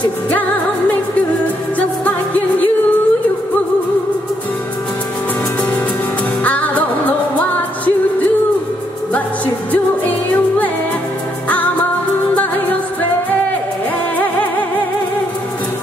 Good just like you. I don't know what you do, but you do it. I'm under your spell.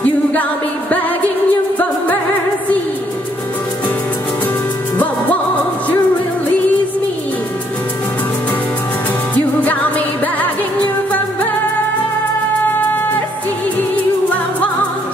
You got me begging you for mercy. But won't you release me? You got me begging you for mercy.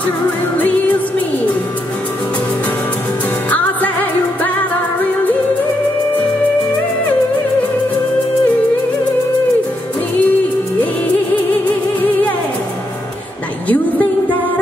Release me? I say you better release me. Now you think that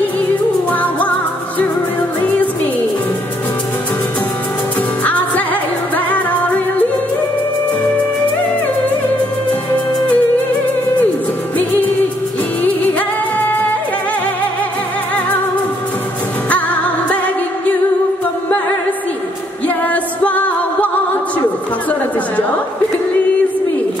this job, believe me.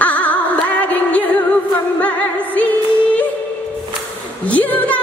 I'm begging you for mercy. You got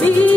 be